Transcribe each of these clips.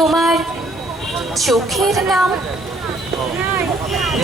তোমার চোখের নাম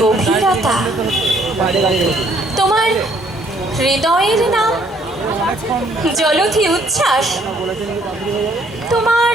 গভীরতা। তোমার হৃদয়ের নাম জলধি উচ্ছ্বাস। তোমার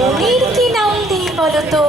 মনের কি নাম দিই বলো তো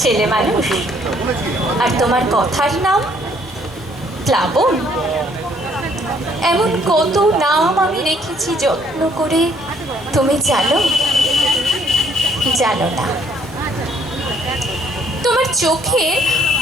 ছেলে মানুষ। আর তোমার কথার নাম প্লাবন। এমন কত নাম আমি রেখেছি যত্ন করে তুমি জানো? জানো না। তোমার চোখে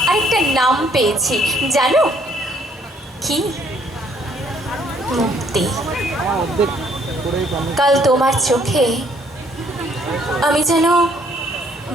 আরেকটা নাম পেয়েছি, জানো? কি? মুক্তি। কাল তোমার চোখে আমি যেন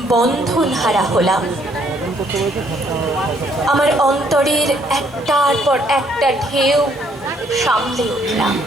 বন্ধন হারা হলাম। আমার অন্তরের একটার পর একটা ঢেউ সামলে উঠলাম।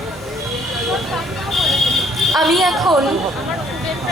আমি এখন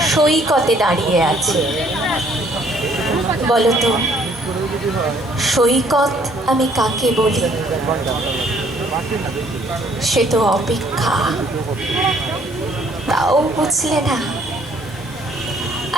সৈকতে দাঁড়িয়ে আছে। বলো তো, সৈকত আমি কাকে বলি? সে তো অপেক্ষা। তাও বুঝলে না।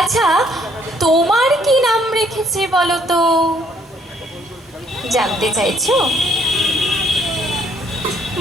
আচ্ছা তোমার কি নাম রেখেছে বলো তো? জানতে চাইছো?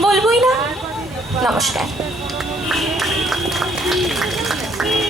বলবই না। নমস্কার।